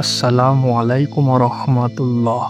আসসালামু আলাইকুম রহমাতুল্লাহ।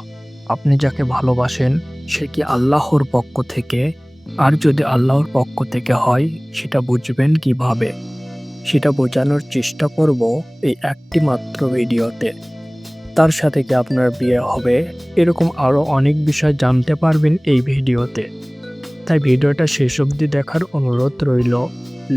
আপনি যাকে ভালোবাসেন, সে কি আল্লাহর পক্ষ থেকে? আর যদি আল্লাহর পক্ষ থেকে হয়, সেটা বুঝবেন কীভাবে? সেটা বোঝানোর চেষ্টা করব এই একটি মাত্র ভিডিওতে। তার সাথে কি আপনার বিয়ে হবে, এরকম আরও অনেক বিষয় জানতে পারবেন এই ভিডিওতে। তাই ভিডিওটা শেষ অবধি দেখার অনুরোধ রইল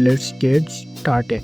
লেটস গেট স্টার্টেড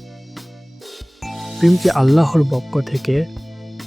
প্রেমকে আল্লাহর পক্ষ থেকে?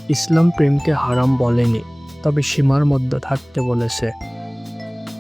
ইসলাম প্রেমকে হারাম বলেনি, তবে সীমার মধ্যে থাকতে বলেছে।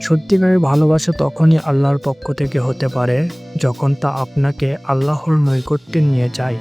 সত্যিকারের ভালোবাসা তখনই আল্লাহর পক্ষ থেকে হতে পারে, যখন তা আপনাকে আল্লাহর নৈকট্যে নিয়ে যায়।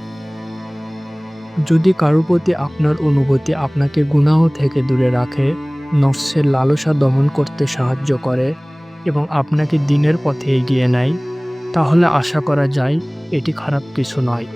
যদি কারোর প্রতি আপনার অনুভূতি আপনাকে গুনাহ থেকে দূরে রাখে নফসের লালসা দমন করতে সাহায্য করে এবং আপনাকে দিনের পথে এগিয়ে নেয়, তাহলে আশা করা যায় এটি খারাপ কিছু নয়।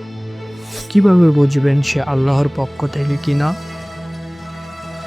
কীভাবে বুঝবেন সে আল্লাহর পক্ষ থেকে কিনা?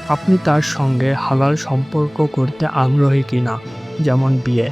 আপনি তার সঙ্গে হালাল সম্পর্ক করতে আগ্রহী কিনা? যেমন বিয়ে।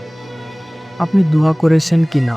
আপনি দোয়া করেছেন কিনা?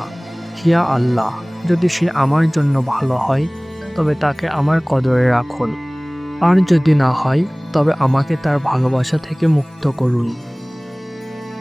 হিয়া আল্লাহ, যদি সে আমার জন্য ভালো হয়, তবে তাকে আমার কদরে রাখুন। আর যদি না হয়, তবে আমাকে তার ভালোবাসা থেকে মুক্ত করুন।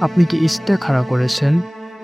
আপনি কি ইস্তেখারা করেছেন?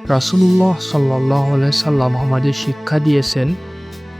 রাসুল্লাহ সাল্লাহ সাল্লাম আমাদের শিক্ষা দিয়েছেন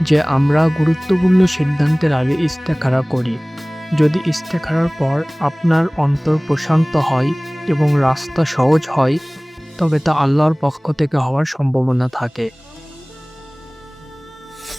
যে আমরা গুরুত্বপূর্ণ সিদ্ধান্তের আগে ইস্তেখারা করি। যদি ইস্তেখারার পর আপনার অন্তর প্রশান্ত হয় এবং রাস্তা সহজ হয়, তবে তা আল্লাহর পক্ষ থেকে হওয়ার সম্ভাবনা থাকে।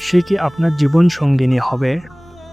সে কি আপনার জীবন সঙ্গিনী হবে?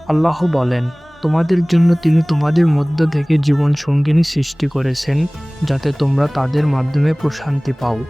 আল্লাহ বলেন, তোমাদের জন্য তিনি তোমাদের মধ্য থেকে জীবন সঙ্গিনী সৃষ্টি করেছেন, যাতে তোমরা তাদের মাধ্যমে প্রশান্তি পাও।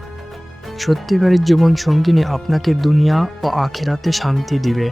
সত্যিকারের জীবন সঙ্গিনী আপনাকে দুনিয়া ও আখেরাতে শান্তি দিবে।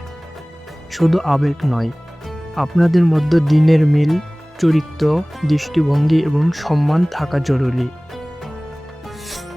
শুধু আবেগ নয়, আপনাদের মধ্যে দিনের মিল, চরিত্র, দৃষ্টিভঙ্গি এবং সম্মান থাকা জরুরি।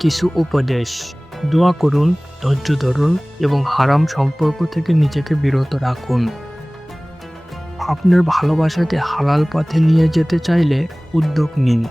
কিছু উপদেশ, দোয়া করুন, ধৈর্য ধরুন এবং হারাম সম্পর্ক থেকে নিজেকে বিরত রাখুন। আপনার ভালোবাসাকে হালাল পথে নিয়ে যেতে চাইলে উদ্যোগ নিন।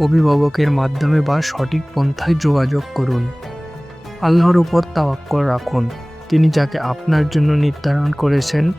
অভিভাবকের মাধ্যমে বা সঠিক পন্থায় যোগাযোগ করুন। আল্লাহর উপর তাওয়াক্কল রাখুন। তিনি যাকে আপনার জন্য নির্ধারণ করেছেন,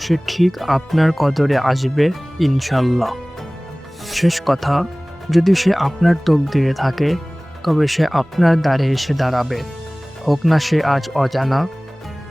সে ঠিক আপনার কদরে আসবে ইনশাল্লাহ শেষ কথা, যদি সে আপনার তকদিরে থাকে, তবে সে আপনার দ্বারে এসে দাঁড়াবে। হোক না সে আজ অজানা,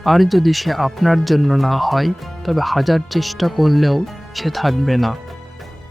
আর যদি সে আপনার জন্য না হয়, তবে হাজার চেষ্টা করলেও সে থাকবে না।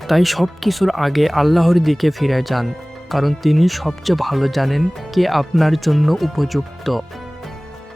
তাই সব কিছুর আগে আল্লাহর দিকে ফিরে যান, কারণ তিনি সবচেয়ে ভালো জানেন কে আপনার জন্য উপযুক্ত।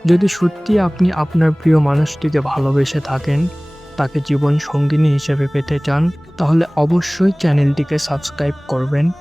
যদি সত্যি আপনি আপনার প্রিয় মানুষটিকে ভালোবেসে থাকেন, তাকে জীবন সঙ্গিনী হিসেবে পেতে চান, তাহলে অবশ্যই চ্যানেলটিকে সাবস্ক্রাইব করবেন।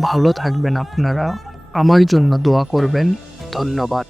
ভালো থাকবেন আপনারা। আমার জন্য দোয়া করবেন। ধন্যবাদ।